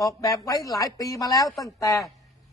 ออกแบบไว้หลายปีมาแล้วตั้งแต่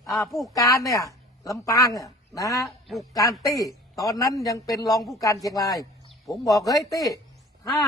อ่าผู้การเนี่ยลำปางเนี่ยนะฮะผู้การตี้ตอนนั้นยังเป็นรองผู้การเชียงราย ผมบอกเฮ้ยตี้ถ้า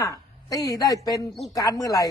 ตี้ได้เป็นผู้การเมื่อไหร่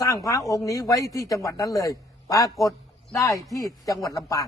สร้างพระองค์นี้ไว้ที่จังหวัดนั้นเลย ปรากฏได้ที่จังหวัดลำปาง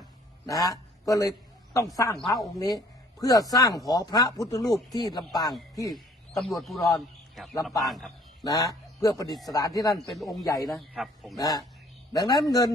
นะฮะก็เลยต้องสร้างพระองค์นี้ เพื่อสร้างหอพระพุทธรูปที่ลำปางที่ตำรวจภูธรครับลำปางครับนะฮะ เพื่อประดิษฐานที่นั่นเป็นองค์ใหญ่นะครับผมนะฮะดังนั้นเงิน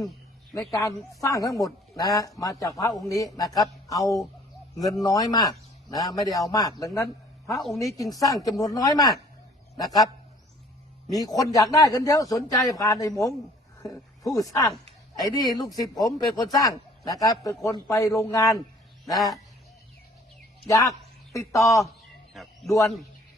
ในการสร้างทั้งหมดนะฮะมาจากพระองค์นี้นะครับ เอาเงินน้อยมากนะไม่ได้เอามาก ดังนั้น พระองค์นี้จึงสร้างจำนวนน้อยมากนะครับ มีคนอยากได้กันเยอะสนใจผ่านไอ้หมงผู้สร้าง ไอ้นี่ลูกศิษย์ผมเป็นคนสร้างนะครับ เป็นคนไปโรงงานนะฮะอยากติดต่อครับด่วน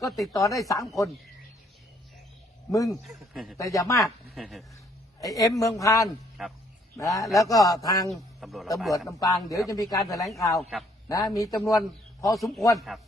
ก็ติดต่อได้สามคน มึง แต่อย่ามากไอเอ็มเมืองพานครับนะแล้วก็ทางตำรวจตำรวจลำปางลำปาง เดี๋ยวจะมีการแถลงข่าวครับ นะมีจำนวนพอสมควรครับ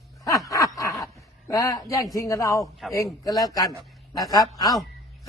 นะแย่งชิงกันเอาครับเองก็แล้วกันนะครับ เอา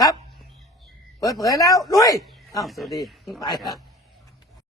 ครับ เปิดเผยแล้วลุยอ้าวสวัสดีไปแล้ว